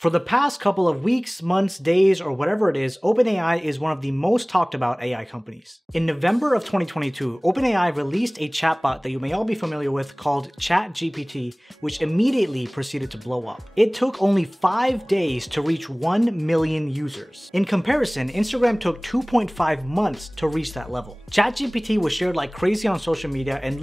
For the past couple of weeks, months, days, or whatever it is, OpenAI is one of the most talked about AI companies. In November of 2022, OpenAI released a chatbot that you may all be familiar with called ChatGPT, which immediately proceeded to blow up. It took only five days to reach 1 million users. In comparison, Instagram took 2.5 months to reach that level. ChatGPT was shared like crazy on social media, and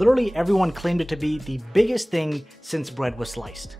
literally everyone claimed it to be the biggest thing since bread was sliced.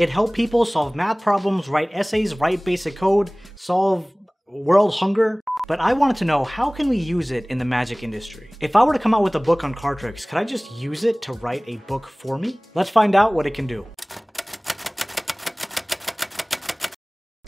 It helped people solve math problems, write essays, write basic code, solve world hunger. But I wanted to know how can we use it in the magic industry? If I were to come out with a book on card tricks, could I just use it to write a book for me? Let's find out what it can do.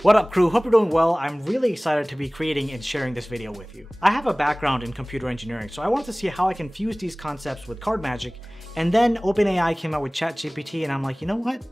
What up crew, hope you're doing well. I'm really excited to be creating and sharing this video with you. I have a background in computer engineering, so I wanted to see how I can fuse these concepts with card magic, and then OpenAI came out with ChatGPT and I'm like, you know what?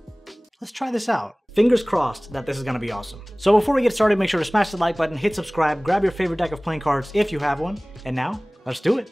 Let's try this out. Fingers crossed that this is gonna be awesome. So before we get started, make sure to smash the like button, hit subscribe, grab your favorite deck of playing cards if you have one, and now, let's do it.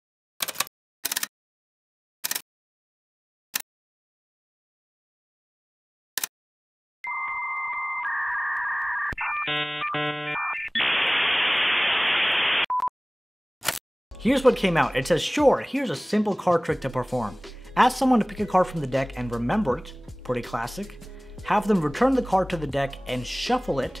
Here's what came out. It says, sure, here's a simple card trick to perform. Ask someone to pick a card from the deck and remember it, pretty classic. Have them return the card to the deck and shuffle it.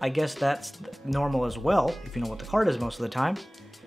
I guess that's normal as well, if you know what the card is most of the time.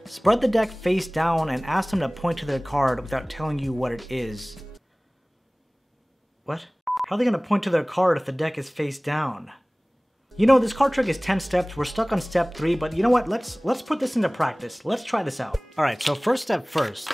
Spread the deck face down and ask them to point to their card without telling you what it is. What? How are they gonna point to their card if the deck is face down? You know, this card trick is 10 steps. We're stuck on step three, but you know what? Let's let's put this into practice. Let's try this out. All right, so first step first.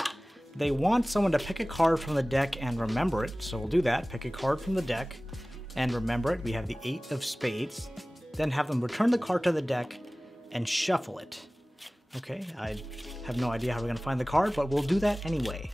They want someone to pick a card from the deck and remember it. So we'll do that. Pick a card from the deck and remember it. We have the eight of spades. Then have them return the card to the deck and shuffle it. Okay, I have no idea how we're gonna find the card, but we'll do that anyway.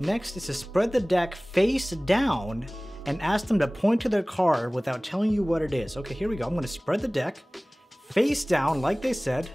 Next is to spread the deck face down and ask them to point to their card without telling you what it is. Okay, here we go. I'm going to spread the deck face down like they said.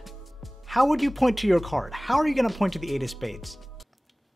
How would you point to your card? How are you going to point to the eight of spades?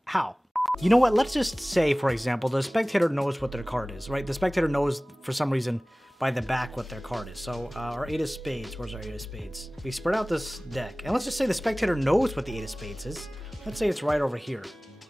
How? You know what? Let's just say, for example, the spectator knows what their card is, right? The spectator knows for some reason by the back what their card is. So uh, our eight of spades, where's our eight of spades? We spread out this deck. And let's just say the spectator knows what the eight of spades is. Let's say it's right over here.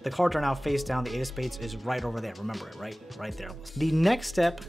The cards are now face down. The eight of spades is right over there. Remember it, right? Right there. The next step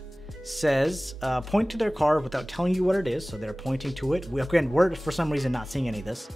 says uh, point to their card without telling you what it is. So they're pointing to it. We, again, we're for some reason not seeing any of this.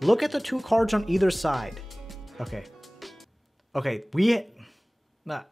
Look at the two cards on either side. Okay. Okay, we... Nah,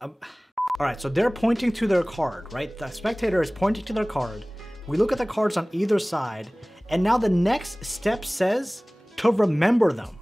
um, all right, so they're pointing to their card, right? The spectator is pointing to their card. We look at the cards on either side, and now the next step says to remember them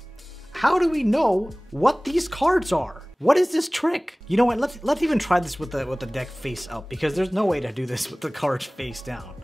how do we know what these cards are? What is this trick? You know what, let's let's even try this with the with the deck face up because there's no way to do this with the cards face down.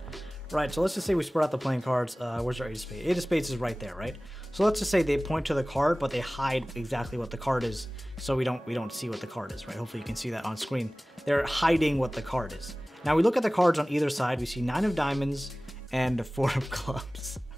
Right, so let's just say we spread out the playing cards. Uh, where's our Eight of Spades? Eight of Spades is right there, right? So let's just say they point to the card, but they hide exactly what the card is, so we don't we don't see what the card is, right? Hopefully you can see that on screen. They're hiding what the card is. Now we look at the cards on either side. We see nine of diamonds and four of clubs.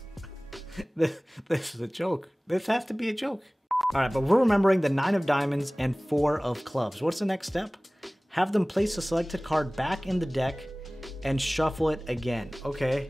this, is a joke. This has to be a joke. All right, but we're remembering the nine of diamonds and four of clubs. What's the next step? Have them place the selected card back in the deck and shuffle it again. Okay.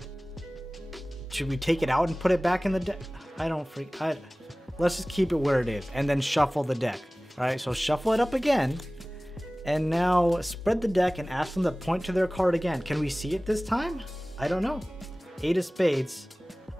Should we take it out and put it back in the deck? I don't freak. I, let's just keep it where it is and then shuffle the deck. All right, so shuffle it up again. And now spread the deck and ask them to point to their card again. Can we see it this time? I don't know. Eight of spades.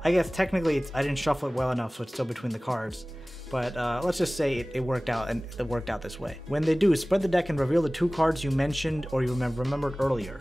I guess technically I didn't shuffle it well enough, so it's still between the cards. But uh, let's just say it, it, worked out and it worked out this way. When they do, spread the deck and reveal the two cards you mentioned or you remember, remembered earlier.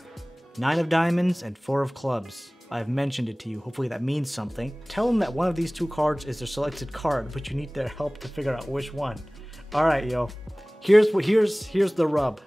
Nine of diamonds and four of clubs. I've mentioned it to you. Hopefully that means something. Tell them that one of these two cards is their selected card, but you need their help to figure out which one. All right, yo. Here's what here's here's the rub.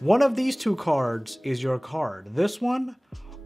One of these two cards is your card. This one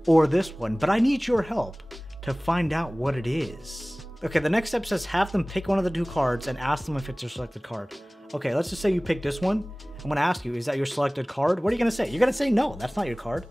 or this one, but I need your help to find out what it is. Okay, the next step says have them pick one of the two cards and ask them if it's their selected card. Okay, let's just say you pick this one. I'm gonna ask you, is that your selected card? What are you gonna say? You're gonna say no, that's not your card.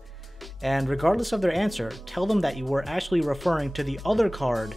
And regardless of their answer, tell them that you were actually referring to the other card,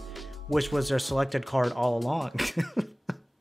which was their selected card all along.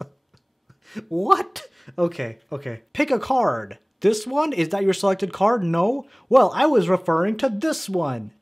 what? Okay, okay. Pick a card. This one? Is that your selected card? No? Well, I was referring to this one.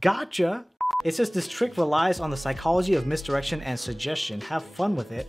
Gotcha. It says this trick relies on the psychology of misdirection and suggestion. Have fun with it.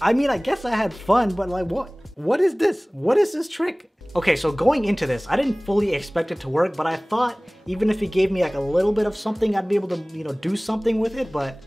I mean, I guess I had fun, but like, what? What is this? What is this trick? Okay, so going into this, I didn't fully expect it to work, but I thought even if he gave me like a little bit of something, I'd be able to, you know, do something with it, but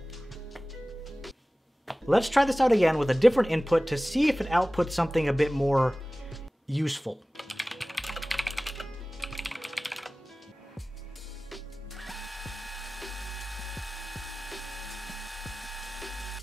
let's try this out again with a different input to see if it outputs something a bit more useful.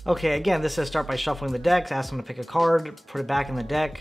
Okay, again, this says start by shuffling the decks, ask them to pick a card, put it back in the deck,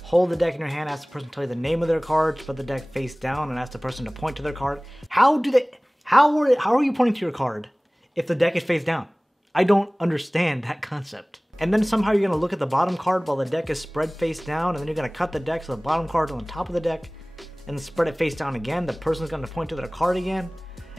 hold the deck in your hand, ask the person to tell you the name of their card, put the deck face down, and ask the person to point to their card. How do they, how are, how are you pointing to your card if the deck is face down? I don't understand that concept. And then somehow you're gonna look at the bottom card while the deck is spread face down, and then you're gonna cut the deck so the bottom card on the top of the deck, and spread it face down again. The person's gonna point to their card again.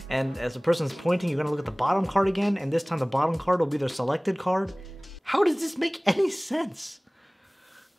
And as the person's pointing, you're gonna look at the bottom card again, and this time the bottom card will be their selected card. How does this make any sense?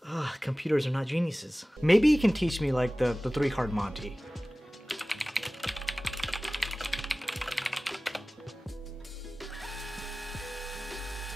Ugh, computers are not geniuses. Maybe you can teach me like the, the three card Monty.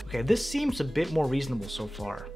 Okay, this seems a bit more reasonable so far.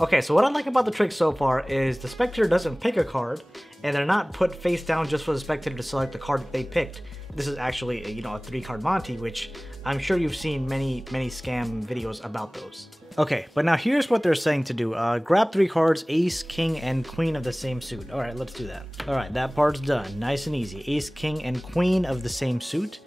Okay, so what I like about the trick so far is the spectator doesn't pick a card, and they're not put face down just for the spectator to select the card that they picked. This is actually, a, you know, a three card Monty, which I'm sure you've seen many, many scam videos about those. Okay, but now here's what they're saying to do. Uh, grab three cards, ace, king, and queen of the same suit. All right, let's do that. All right, that part's done. Nice and easy. Ace, king, and queen of the same suit.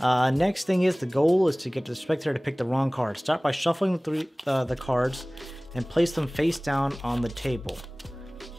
Uh, next thing is the goal is to get the spectator to pick the wrong card. Start by shuffling three, uh, the cards and place them face down on the table.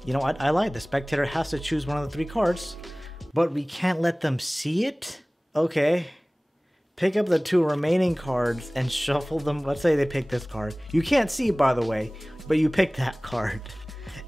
You know, I, I lied. The spectator has to choose one of the three cards, but we can't let them see it? Okay. Pick up the two remaining cards and shuffle them. Let's say they pick this card. You can't see, by the way, but you pick that card.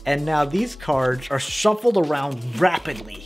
And now these cards are shuffled around rapidly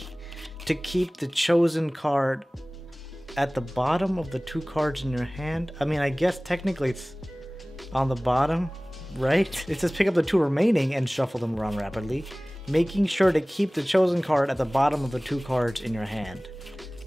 to keep the chosen card at the bottom of the two cards in your hand. I mean, I guess technically it's on the bottom, right? It says pick up the two remaining and shuffle them around rapidly, making sure to keep the chosen card at the bottom of the two cards in your hand.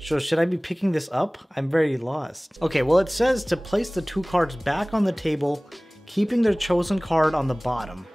So should I be picking this up? I'm very lost. Okay, well it says to place the two cards back on the table, keeping their chosen card on the bottom.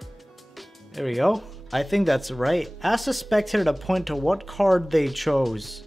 There we go. I think that's right. Ask the spectator to point to what card they chose.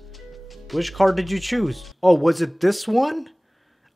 Which card did you choose? Oh, was it this one?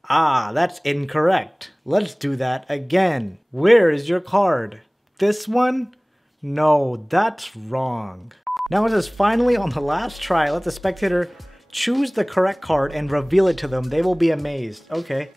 Ah, that's incorrect. Let's do that again. Where is your card? This one? No, that's wrong. Now it is finally on the last try, let the spectator choose the correct card and reveal it to them. They will be amazed. Okay,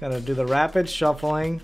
gonna do the rapid shuffling.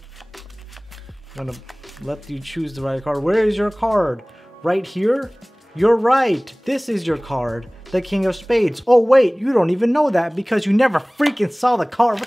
I'm gonna let you choose the right card. Where is your card? Right here? You're right, this is your card the King of Spades. Oh wait, you don't even know that because you never freaking saw the card.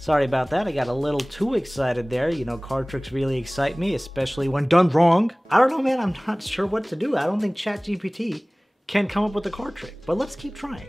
Sorry about that, I got a little too excited there. You know, card tricks really excite me, especially when done wrong. I don't know, man, I'm not sure what to do. I don't think ChatGPT can come up with a card trick, but let's keep trying.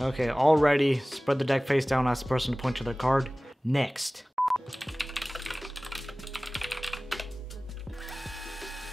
Okay, already spread the deck face down, ask the person to point to their card. Next.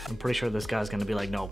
I'm pretty sure this guy's gonna be like, no,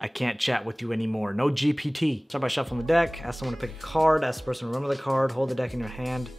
I can't chat with you anymore. No GPT. Start by shuffling the deck, ask someone to pick a card, ask the person to remember the card, hold the deck in your hand,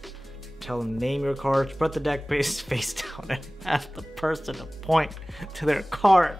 tell them name your card, put the deck face face down and ask the person to point to their card.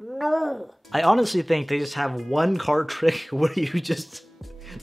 No! I honestly think they just have one card trick where you just,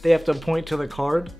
they have to point to the card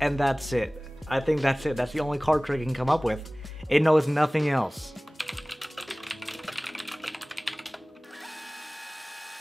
and that's it. I think that's it. That's the only card trick it can come up with. It knows nothing else.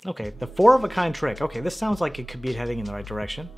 Okay, the four of a kind trick. Okay, this sounds like it could be heading in the right direction.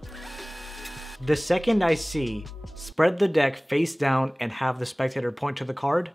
The second I see, spread the deck face down and have the spectator point to the card,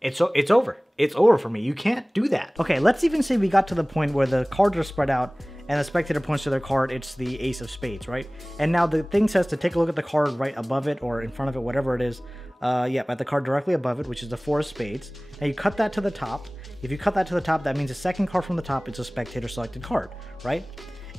it's it's over. It's over for me. You can't do that. Okay, let's even say we got to the point where the cards are spread out and the spectator points to their card, it's the ace of spades, right? And now the thing says to take a look at the card right above it or in front of it, whatever it is. Uh, yeah, at the card directly above it, which is the four of spades. Now you cut that to the top. If you cut that to the top, that means the second card from the top is a spectator selected card, right?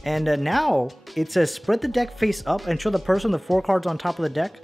And uh, now it says spread the deck face up and show the person the four cards on top of the deck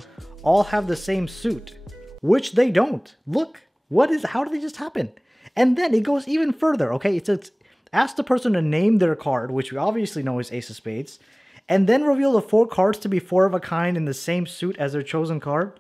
all have the same suit, which they don't. Look, what is, how did they just happen? And then it goes even further, okay? It says ask the person to name their card, which we obviously know is Ace of Spades, and then reveal the four cards to be four of a kind in the same suit as their chosen card?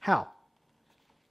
How?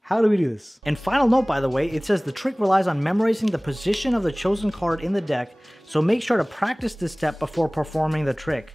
How do we do this? And final note, by the way, it says the trick relies on memorizing the position of the chosen card in the deck, so make sure to practice this step before performing the trick.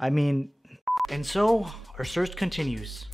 I mean, and so our search continues.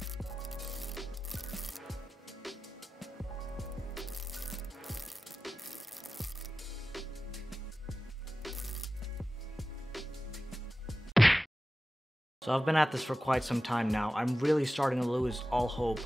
So I've been at this for quite some time now. I'm really starting to lose all hope.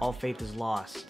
All faith is lost.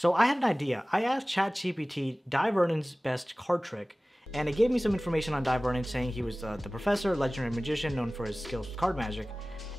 So I had an idea. I asked ChatGPT Dai Vernon's best card trick, and it gave me some information on Dai Vernon saying he was uh, the professor, legendary magician known for his skills with card magic,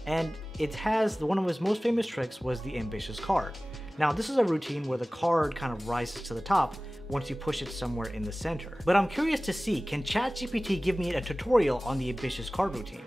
and it has, one of his most famous tricks was the ambitious card. Now, this is a routine where the card kind of rises to the top once you push it somewhere in the center. But I'm curious to see, can ChatGPT give me a tutorial on the ambitious card routine?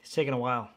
It's taking a while.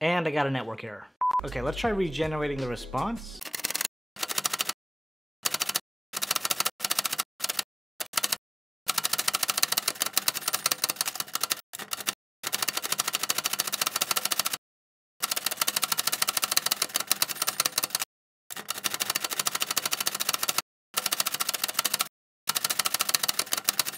And I got a network error. Okay, let's try regenerating the response.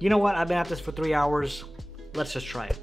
You know what? I've been at this for three hours. Let's just try it.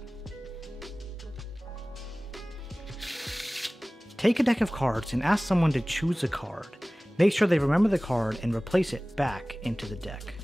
Take a deck of cards and ask someone to choose a card. Make sure they remember the card and replace it back into the deck.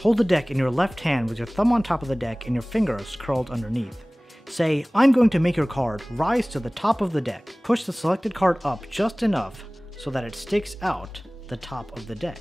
Hold the deck in your left hand with your thumb on top of the deck and your fingers curled underneath. Say, I'm going to make your card rise to the top of the deck. Push the selected card up just enough so that it sticks out the top of the deck.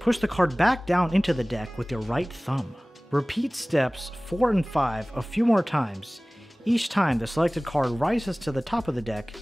Push the card back down into the deck with your right thumb. Repeat steps 4 and 5 a few more times. Each time the selected card rises to the top of the deck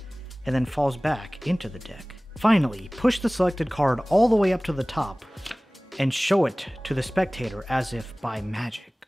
and then falls back into the deck. Finally, push the selected card all the way up to the top and show it to the spectator as if by magic.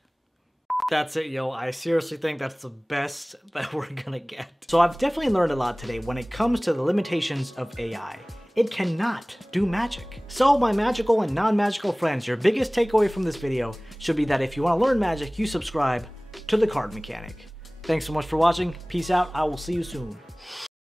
That's it, yo. I seriously think that's the best that we're gonna get. So I've definitely learned a lot today when it comes to the limitations of AI it cannot do magic. So my magical and non-magical friends, your biggest takeaway from this video should be that if you want to learn magic, you subscribe to The Card Mechanic. Thanks so much for watching. Peace out. I will see you soon.